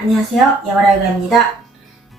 안녕하세요. 야와라유가입니다.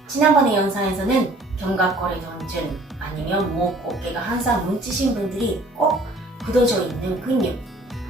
지난번의 영상에서는 견갑거래 전증 아니면 목, 어깨가 항상 뭉치신 분들이 꼭 굳어져 있는 근육,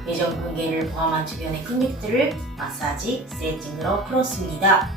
내전 근개를 포함한 주변의 근육들을 마사지, 스트레칭으로 풀었습니다.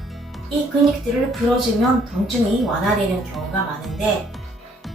이 근육들을 풀어주면 통증이 완화되는 경우가 많은데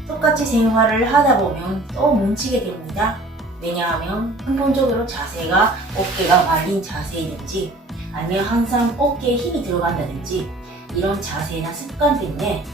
똑같이 생활을 하다 보면 또 뭉치게 됩니다. 왜냐하면 근본적으로 자세가 어깨가 말린 자세이든지 아니면 항상 어깨에 힘이 들어간다든지 이런 자세나 습관 때문에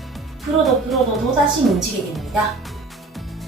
풀어도 풀어도 또다시 뭉치게 됩니다.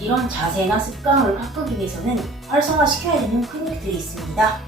이런 자세나 습관을 바꾸기 위해서는 활성화시켜야 되는 근육들이 있습니다.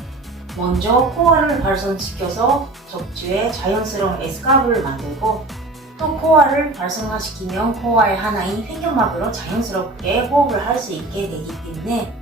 먼저 코어를 발전시켜서 적주에 자연스러운 에스카브를 만들고 또 코어를 활성화시키면 코어의 하나인 횡격막으로 자연스럽게 호흡을 할 수 있게 되기 때문에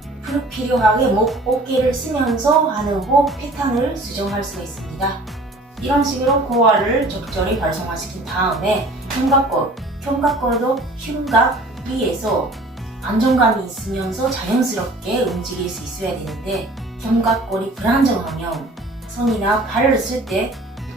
불필요하게 목, 어깨를 쓰면서 하는 호흡 패턴을 수정할 수가 있습니다. 이런 식으로 코어를 적절히 활성화시킨 다음에 견갑골, 견갑골도 흉곽 위에서 안정감이 있으면서 자연스럽게 움직일 수 있어야 되는데 견갑골이 불안정하면 손이나 발을 쓸 때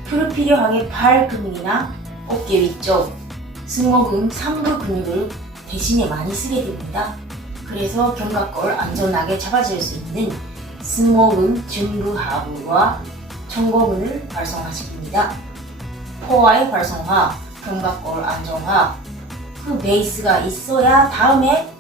불필요하게 발 근육이나 어깨 위쪽, 승모근, 상부 근육을 대신에 많이 쓰게 됩니다. 그래서 견갑골 안전하게 잡아줄 수 있는 승모근 중부 하부와 청고근을 활성화시킵니다. 코어의 활성화, 견갑골 안정화, 그 베이스가 있어야 다음에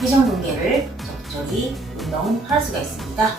회전근개를 적절히 운동할 수가 있습니다.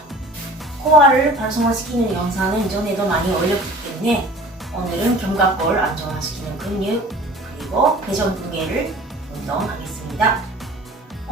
코어를 활성화시키는 영상은 전에도 많이 올렸기 때문에 오늘은 견갑골 안정화시키는 근육 그리고 회전근개를 운동하겠습니다.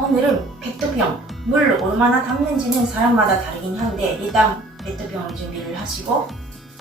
오늘은 페트병 물 얼마나 담는지는 사람마다 다르긴 한데 일단 페트병을 준비를 하시고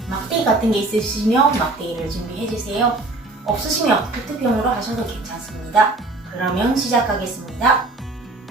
막대기 같은 게 있으시면 막대기를 준비해 주세요. 없으시면 페트병으로 하셔도 괜찮습니다. 그러면 시작하겠습니다.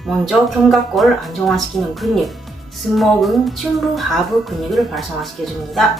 먼저 견갑골 안정화시키는 근육 승모근 중부 하부 근육을 활성화시켜 줍니다.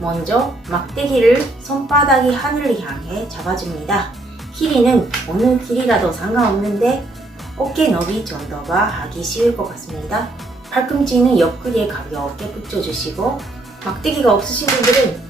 먼저 막대기를 손바닥이 하늘을 향해 잡아줍니다. 길이는 어느 길이라도 상관없는데 어깨 너비 정도가 하기 쉬울 것 같습니다. 팔꿈치는 옆구리에 가볍게 붙여주시고 막대기가 없으신 분들은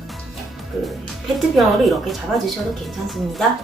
그 페트병으로 이렇게 잡아주셔도 괜찮습니다.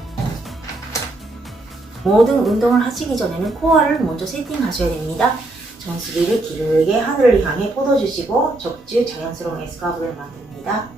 모든 운동을 하시기 전에는 코어를 먼저 세팅하셔야 됩니다. 전수기를 길게 하늘을 향해 뻗어주시고 적주 자연스러운 에스카브를 만듭니다.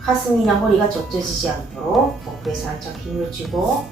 가슴이나 허리가 젖어지지 않도록 복부에 살짝 힘을 주고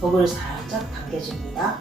덕을 살짝 당겨줍니다.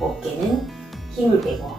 어깨는 힘을 빼고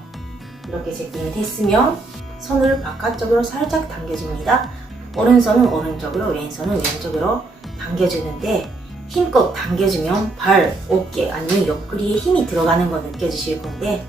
이렇게 세팅이 됐으면 손을 바깥쪽으로 살짝 당겨줍니다. 오른손은 오른쪽으로 왼손은 왼쪽으로 당겨주는데 힘껏 당겨주면 발, 어깨 아니면 옆구리에 힘이 들어가는 거 느껴지실 건데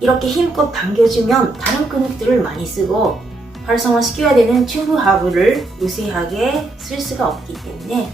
이렇게 힘껏 당겨주면 다른 근육들을 많이 쓰고 활성화시켜야 되는 튜브 하부를 우세하게 쓸 수가 없기 때문에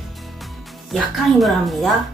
약한 힘을 합니다.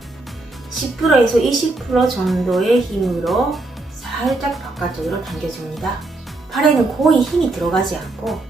10%에서 20% 정도의 힘으로 살짝 바깥쪽으로 당겨줍니다. 팔에는 거의 힘이 들어가지 않고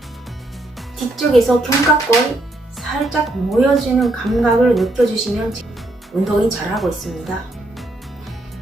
뒤쪽에서 견갑골 살짝 모여주는 감각을 느껴주시면 운동이 잘하고 있습니다.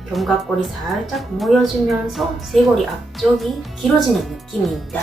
견갑골이 살짝 모여주면서 쇄골이 앞쪽이 길어지는 느낌입니다.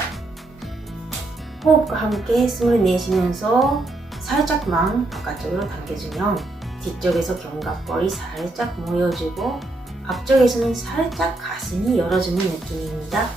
호흡과 함께 숨을 내쉬면서 살짝만 바깥쪽으로 당겨주면 뒤쪽에서 견갑골이 살짝 모여주고 앞쪽에서는 살짝 가슴이 열어주는 느낌입니다.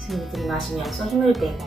숨을 들이마시면서 힘을 빼고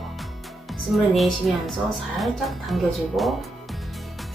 숨을 내쉬면서 살짝 당겨주고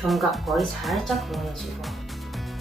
견갑골이 살짝 모여주고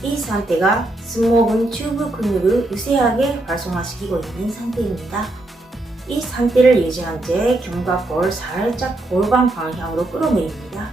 이 상태가 승모근 튜브 근육을 우세하게 활성화시키고 있는 상태입니다. 이 상태를 유지한 채 견갑골 살짝 골반 방향으로 끌어내립니다.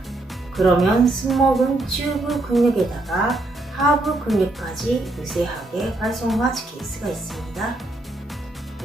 그러면 승모근 튜브 근육에다가 하부 근육까지 우세하게 활성화시킬 수가 있습니다.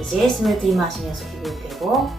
이제 숨을 들이마시면서 힘을 빼고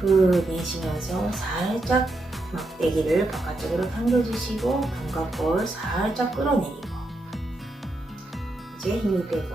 후 내쉬면서 살짝 막대기를 바깥쪽으로 당겨주시고 견갑골 살짝 끌어내리고 이제 힘을 빼고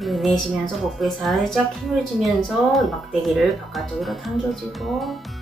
후 내쉬면서 복부에 살짝 힘을 주면서 막대기를 바깥쪽으로 당겨주고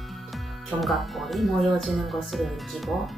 견갑골이 모여주는 것을 느끼고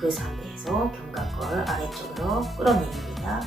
그 상태에서 견갑골 아래쪽으로 끌어내립니다.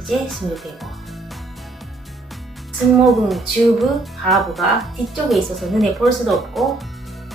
이제 빼고 승모근 튜브 하부가 뒤쪽에 있어서 눈에 볼 수도 없고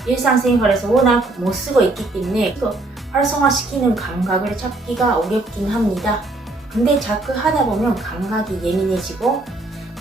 일상생활에서 워낙 못 쓰고 있기 때문에 그 활성화시키는 감각을 찾기가 어렵긴 합니다. 근데 자꾸 하다 보면 감각이 예민해지고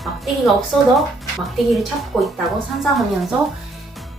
막대기가 없어도 막대기를 찾고 있다고 상상하면서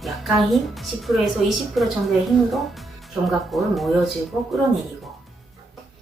약간 힘, 10%에서 20% 정도의 힘으로 견갑골을 모여주고 끌어내리고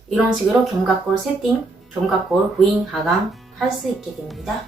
이런 식으로 견갑골 세팅, 견갑골 부인 하강 할 수 있게 됩니다.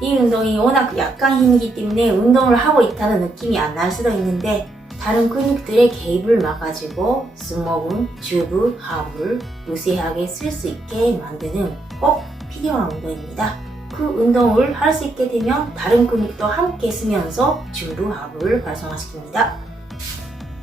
이 운동이 워낙 약간 힘이기 때문에 운동을 하고 있다는 느낌이 안 날 수도 있는데 다른 근육들의 개입을 막아주고 승모근, 주부, 하부를 유세하게 쓸 수 있게 만드는 꼭 필요한 운동입니다. 그 운동을 할 수 있게 되면 다른 근육도 함께 쓰면서 주부, 하부를 활성화시킵니다.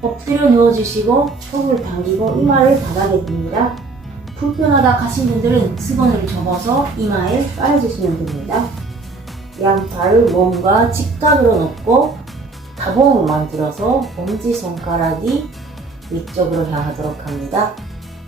엎드려 누워주시고 턱을 당기고 이마를 바닥에 둡니다. 불편하다 하신 분들은 수건을 접어서 이마에 깔아주시면 됩니다. 양팔을 몸과 직각으로 놓고 다봉을 만들어서 엄지손가락이 위쪽으로 향하도록 합니다.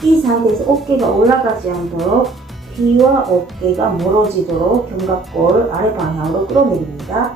이 상태에서 어깨가 올라가지 않도록 귀와 어깨가 멀어지도록 견갑골 아래 방향으로 끌어내립니다.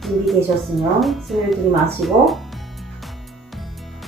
준비되셨으면 숨을 들이마시고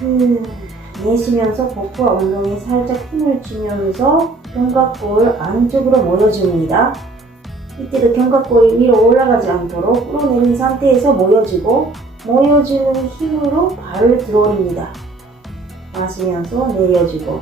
음, 내쉬면서 복부와 엉덩이에 살짝 힘을 주면서 견갑골 안쪽으로 모여줍니다. 이때도 견갑골이 위로 올라가지 않도록 끌어내린 상태에서 모여주고 모여주는 힘으로 발을 들어올립니다. 마시면서 내려주고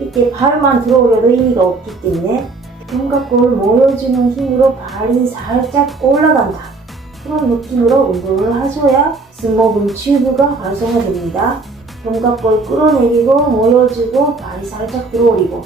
이때 발만 들어올려도 의미가 없기 때문에 견갑골을 모여주는 힘으로 발이 살짝 올라간다. 그런 느낌으로 운동을 하셔야 승모근 튜브가 활성화됩니다. 견갑골 끌어내리고 모여주고 발이 살짝 들어올리고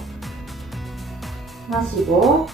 마시고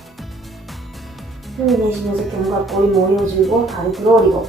숨 내쉬면서 견갑골이 모여주고 발이 들어올리고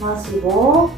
마시고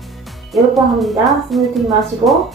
열번 합니다. 숨을 들이마시고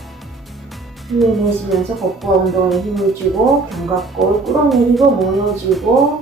숨을 내쉬면서 복부와 엉덩이에 힘을 주고 견갑골 끌어내리고 모여주고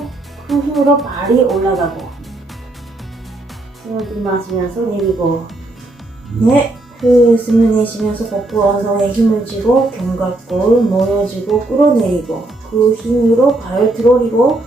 그 힘으로 발이 올라가고. 숨을 들이마시면서 내리고. 네. 그 숨을 내쉬면서 복부와 엉덩이에 힘을 주고 견갑골 모여주고 끌어내리고 그 힘으로 발 들어올리고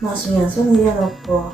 마시면서 내려놓고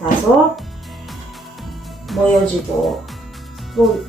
다섯 모여주고. 또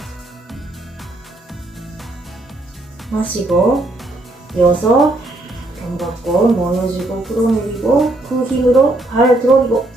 마시고 여섯 견갑골 모여주고 끌어내리고 그 힘으로 발 들어올리고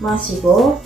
마시고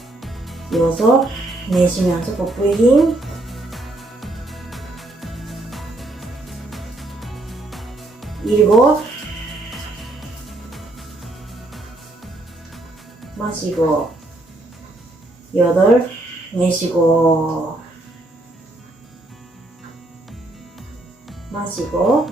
여섯 내쉬면서 복부의 힘. 일곱. 마시고 여덟. 내쉬고 마시고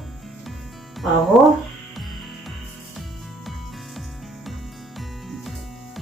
아홉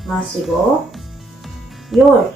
마시고 열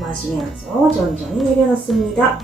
마시면서 천천히 내려놓습니다.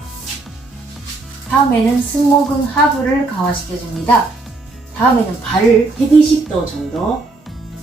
다음에는 승모근 하부를 강화시켜줍니다. 다음에는 발을 120도 정도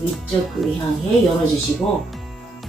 위쪽을 향해 열어주시고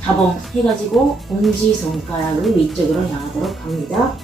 다봉 해가지고 엄지 손가락을 위쪽으로 향하도록 합니다.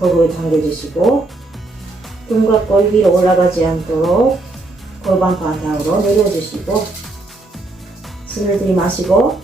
거기에 당겨주시고 등과 위로 올라가지 않도록 골반 바닥으로 내려주시고 숨을 들이마시고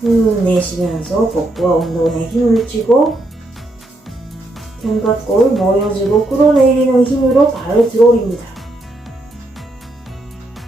후 내쉬면서 복부와 엉덩이에 힘을 주고 견갑골 모여주고 끌어내리는 힘으로 발을 들어올립니다.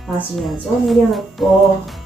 마시면서 내려놓고 후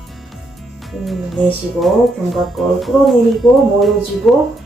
내쉬고 견갑골 끌어내리고 모여주고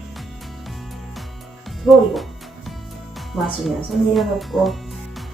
들어올리고 마시면서 내려놓고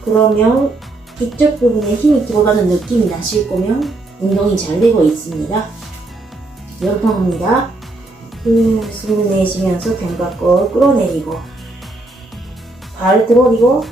그러면 이쪽 부분에 힘이 들어가는 느낌이 나실 거면 운동이 잘 되고 있습니다. 여러 번 합니다. 음, 숨을 내쉬면서 견갑골 끌어내리고 발 들어올리고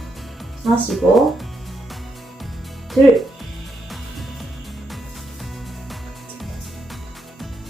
마시고 둘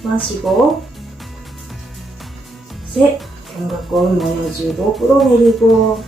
마시고 셋 견갑골 모여주고 끌어내리고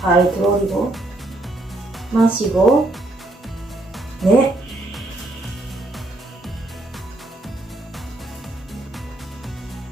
발 들어올리고 마시고 넷.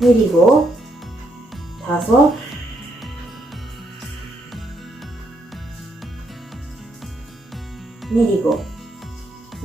내리고 다섯. 내리고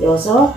여섯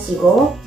마시고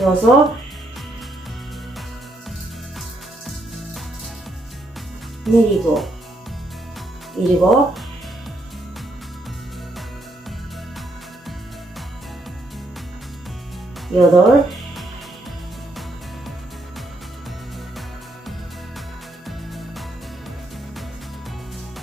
여섯 내리고 일곱 여덟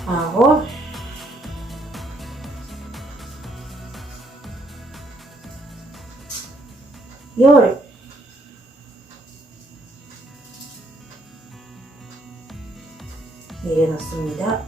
아홉 열 내려놓습니다.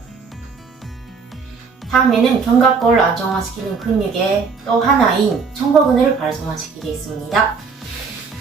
다음에는 견갑골을 안정화시키는 근육의 또 하나인 청거근을 발성화시키겠습니다.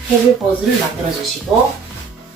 테이블 포즈를 만들어주시고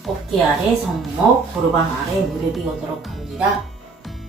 어깨 아래 손목, 고르방 아래 무릎이 오도록 합니다.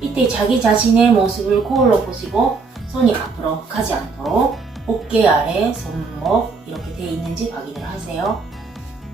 이때 자기 자신의 모습을 거울로 보시고 손이 앞으로 가지 않도록 어깨 아래 손목 이렇게 되어 있는지 확인을 하세요.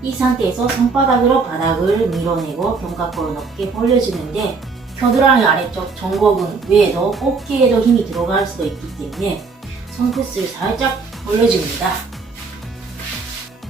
이 상태에서 손바닥으로 바닥을 밀어내고 견갑골을 높게 벌려주는데 겨드랑이 아래쪽 정거근 외에도 어깨에도 힘이 들어갈 수도 있기 때문에 손끝을 살짝 벌려줍니다.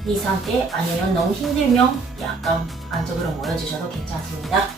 이 상태 아니면 너무 힘들면 약간 안쪽으로 모여주셔도 괜찮습니다.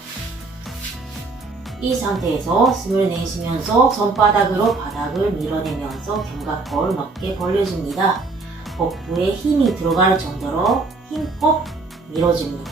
이 상태에서 숨을 내쉬면서 손바닥으로 바닥을 밀어내면서 견갑골 높게 벌려줍니다. 복부에 힘이 들어갈 정도로 힘껏 밀어줍니다.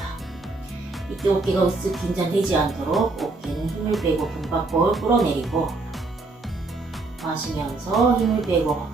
이때 어깨가 으쓱 긴장되지 않도록 어깨는 힘을 빼고 견갑골 끌어내리고 마시면서 힘을 빼고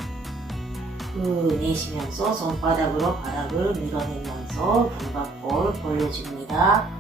후 내쉬면서 손바닥으로 바닥을 밀어내면서 견갑골 벌려줍니다.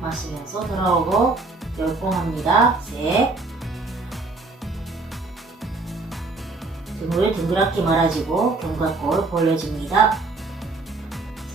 마시면서 돌아오고 열번 합니다. 셋 등을 둥그랗게 말아주고 견갑골 벌려줍니다.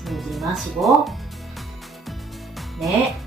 숨을 들이마시고 네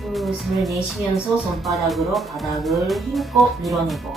후, 숨을 내쉬면서 손바닥으로 바닥을 힘껏 밀어내고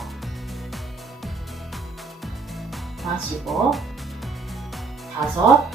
마시고 다섯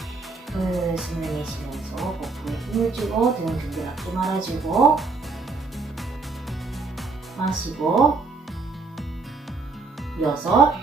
후, 숨을 내쉬면서 복부에 힘을 주고 등 둥그랗게 말아주고 마시고 여섯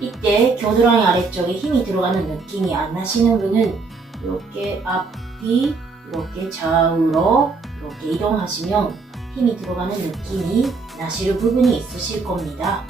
이때 겨드랑이 아래쪽에 힘이 들어가는 느낌이 안 나시는 분은 이렇게 앞뒤 이렇게 좌우로 이렇게 이동하시면 힘이 들어가는 느낌이 나실 부분이 있으실 겁니다.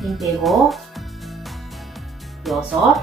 힘 빼고 여섯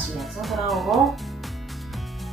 마시면서 돌아오고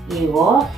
일곱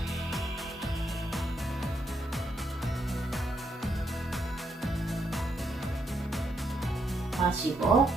마시고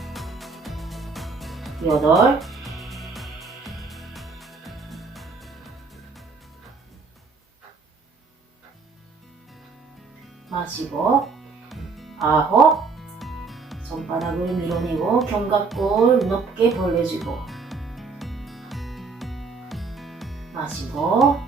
여덟. 마시고 아홉. 손바닥을 밀어내고 견갑골 높게 벌려주고 마시고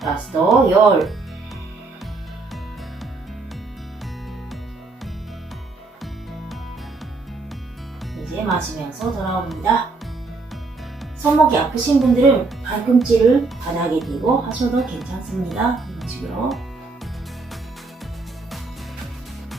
라스트 열 이제 마시면서 돌아옵니다. 손목이 아프신 분들은 발꿈치를 바닥에 대고 하셔도 괜찮습니다. 이런 식으로.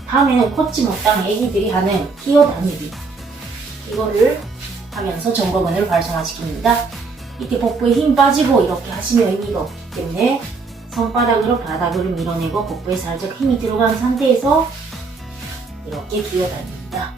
다음에는 걷지 못한 애기들이 하는 기어다니기. 이거를 하면서 정거근을 활성화시킵니다. 이때 복부에 힘 빠지고 이렇게 하시면 의미가 없기 때문에 손바닥으로 바닥을 밀어내고 복부에 살짝 힘이 들어간 상태에서 이렇게 기어다닙니다.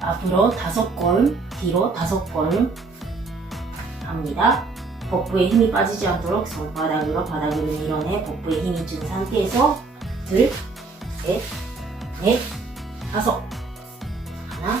앞으로 다섯 걸음, 뒤로 다섯 걸음 합니다. 복부에 힘이 빠지지 않도록 손바닥으로 바닥을 밀어내 복부에 힘이 준 상태에서 둘, 셋, 넷, 다섯 하나,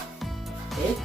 둘,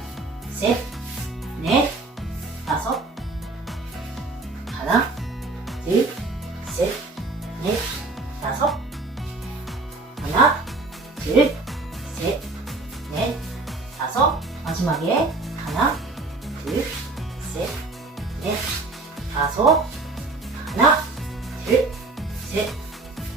셋,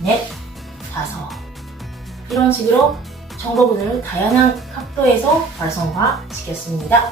넷, 다섯 이런 식으로 정거근을 다양한 각도에서 활성화시켰습니다.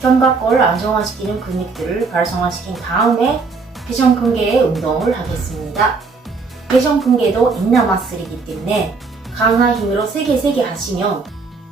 견갑골을 안정화시키는 근육들을 활성화시킨 다음에 회전근개의 운동을 하겠습니다. 회전근개도 인나마슬이기 때문에 강한 힘으로 세게 세게 하시면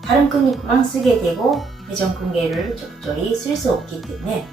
다른 근육만 쓰게 되고 회전근개를 적절히 쓸 수 없기 때문에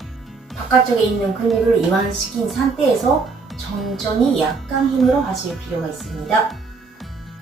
바깥쪽에 있는 근육을 이완시킨 상태에서 천천히 약간 힘으로 하실 필요가 있습니다.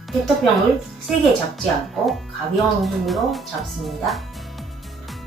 페터병을 세게 잡지 않고 가벼운 힘으로 잡습니다.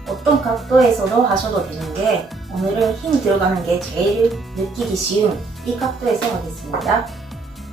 어떤 각도에서도 하셔도 되는데 오늘은 힘 들어가는 게 제일 느끼기 쉬운 이 각도에서 하겠습니다.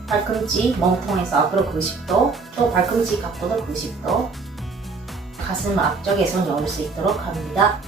발꿈치 몸통에서 앞으로 90도, 또 발꿈치 각도도 90도, 가슴 앞쪽에서 넣을 수 있도록 합니다.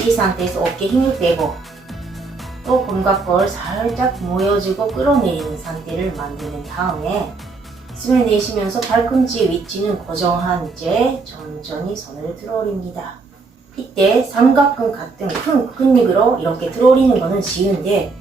이 상태에서 어깨 힘을 빼고 또 견갑골 살짝 모여주고 끌어내리는 상태를 만드는 다음에 숨을 내쉬면서 발꿈치 위치는 고정한 채 천천히 손을 들어올립니다. 이때 삼각근 같은 큰 근육으로 이렇게 들어올리는 거는 쉬운데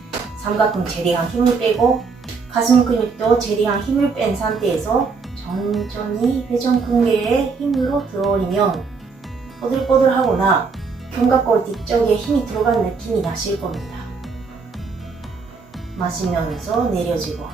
삼각근 최대한 힘을 빼고 가슴 근육도 최대한 힘을 뺀 상태에서 천천히 회전 근개의 힘으로 들어올리면 뽀들뽀들하거나 견갑골 뒤쪽에 힘이 들어간 느낌이 나실 겁니다. 마시면서 내려지고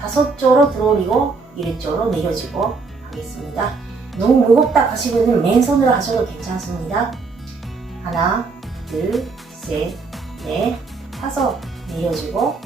다섯 조로 들어올리고 일조로 내려지고 하겠습니다. 너무 무겁다 하시면 맨손으로 하셔도 괜찮습니다. 하나, 둘, 셋, 넷, 다섯 내려주고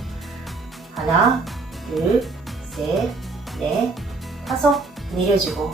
하나, 둘, 셋, 넷, 다섯 내려주고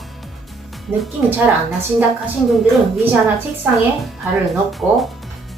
느낌이 잘 안 나신다 하신 분들은 의자나 책상에 발을 넣고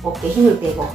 어깨 힘을 빼고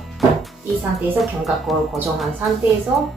이 상태에서 견갑골 고정한 상태에서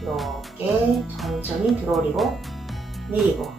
이렇게 천천히 들어올리고 내리고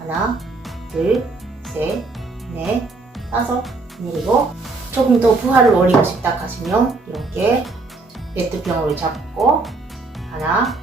하나, 둘, 셋, 넷, 다섯 내리고 조금 더 부하를 올리고 싶다 하시면 이렇게 페트병을 잡고 하나,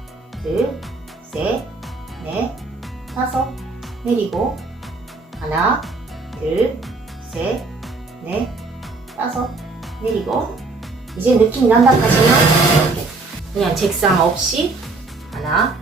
둘, 셋, 넷, 다섯 내리고 하나, 둘, 셋, 넷, 다섯 내리고 이제 느낌이 난다 하시면 이렇게 그냥 책상 없이 하나,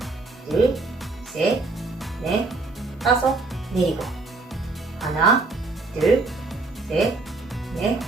둘, 셋, 넷, 다섯 내리고 하나, 둘, 셋, 넷,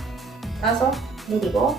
다섯 내리고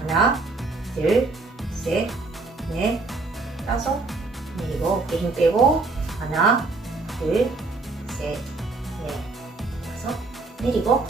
하나, 둘, 셋, 넷, 다섯 내리고 어깨 힘 빼고 하나, 둘, 셋, 넷, 다섯 내리고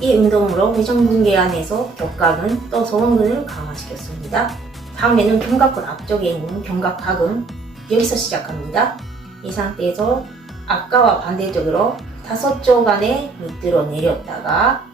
이 운동으로 회전근개 안에서 격각은 또 소원근을 강화시켰습니다. 다음에는 견갑골 앞쪽에 있는 견갑각은 여기서 시작합니다. 이 상태에서 아까와 반대쪽으로 다섯 쪽 안에 밑으로 내렸다가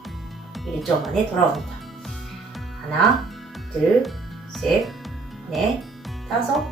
1쪽 안에 돌아옵니다. 하나, 둘, 셋, 넷, 다섯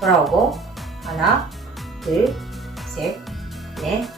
돌아오고 하나, 둘, 셋, 넷,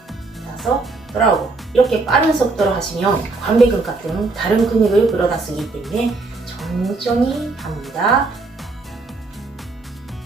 다섯 돌아오고 이렇게 빠른 속도로 하시면 관배근 같은 다른 근육을 끌어다 쓰기 때문에 천천히 합니다.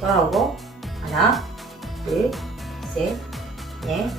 돌아오고 하나, 둘, 셋, 넷,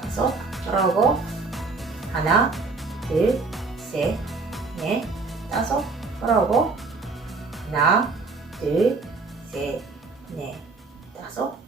다섯. 돌아오고 하나, 둘, 셋, 넷, 다섯. 돌아오고 하나, 둘, 셋, 넷, 다섯.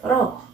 돌아오고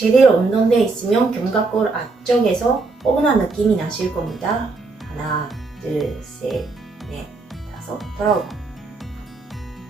제대로 운동되어 있으면 견갑골 앞쪽에서 뻐근한 느낌이 나실 겁니다. 하나, 둘, 셋, 넷, 다섯 돌아오고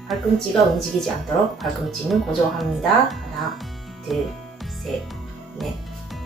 발꿈치가 움직이지 않도록 발꿈치는 고정합니다. 하나, 둘, 셋, 넷,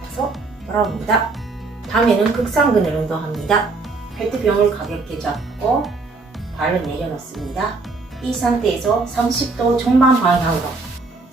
다섯 돌아옵니다. 다음에는 극상근을 운동합니다. 페트병을 가볍게 잡고 발을 내려놓습니다. 이 상태에서 30도 전방 방향으로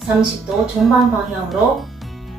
30도 전방 방향으로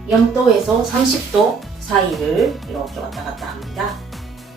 0도에서 30도 사이를 이렇게 왔다 갔다 합니다.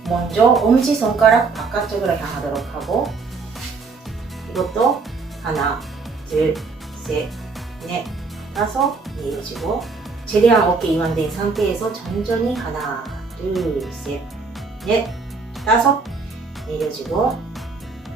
먼저 엄지손가락 바깥쪽으로 향하도록 하고 이것도 하나, 둘, 셋, 넷, 다섯 내려주고 최대한 어깨 이완된 상태에서 천천히 하나, 둘, 셋, 넷, 다섯 내려주고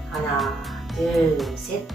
하나, 둘, 셋,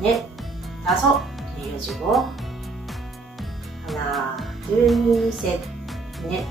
넷, 다섯 내려주고 하나, 둘, 셋, 넷,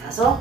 다섯.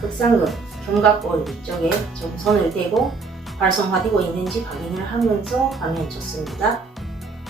극상근 견갑골 위쪽에 좀 손을 대고 활성화되고 있는지 확인을 하면서 하면 좋습니다.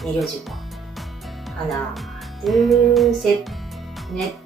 내려주고. 하나, 둘, 셋, 넷,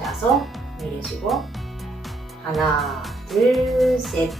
다섯. 내려주고. 하나, 둘, 셋,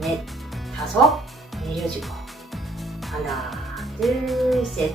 넷, 다섯. 내려주고. 하나, 둘, 셋,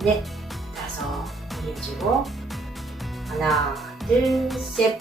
넷, 다섯. 내려주고 하나, 둘, 셋,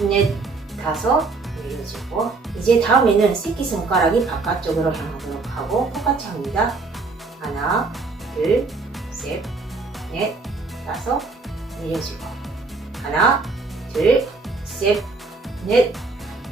넷, 다섯 내려주고. 이제 다음에는 새끼손가락이 바깥쪽으로 향하도록 하고 똑같이 합니다. 하나, 둘, 셋, 넷, 다섯 내려주고. 하나, 둘, 셋, 넷,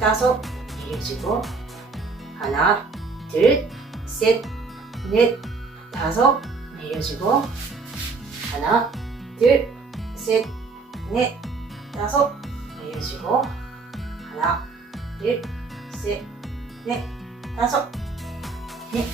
다섯 내려주고. 하나, 둘, 셋, 넷, 다섯 내려주고. 하나, 둘, 셋, 넷, 다섯 내려주고 하나, 둘, 셋, 넷, 다섯 넷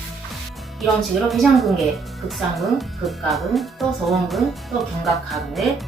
이런 식으로 회전근개, 극상근, 극가근, 또 소원근, 또 견갑하근을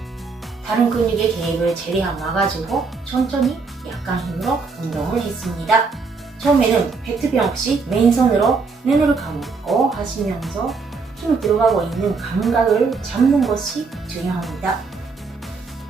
다른 근육의 개입을 최대한 막아주고 천천히 약간 힘으로 운동을 했습니다. 처음에는 페트병 없이 맨손으로 눈을 감고 하시면서 힘이 들어가고 있는 감각을 잡는 것이 중요합니다.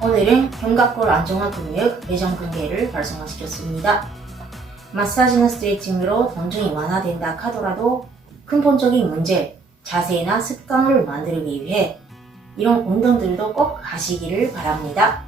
오늘은 견갑골 안정화 근육 회전근개를 활성화시켰습니다. 마사지나 스트레칭으로 통증이 완화된다 하더라도 근본적인 문제, 자세나 습관을 만들기 위해 이런 운동들도 꼭 하시기를 바랍니다.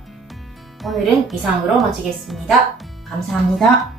오늘은 이상으로 마치겠습니다. 감사합니다.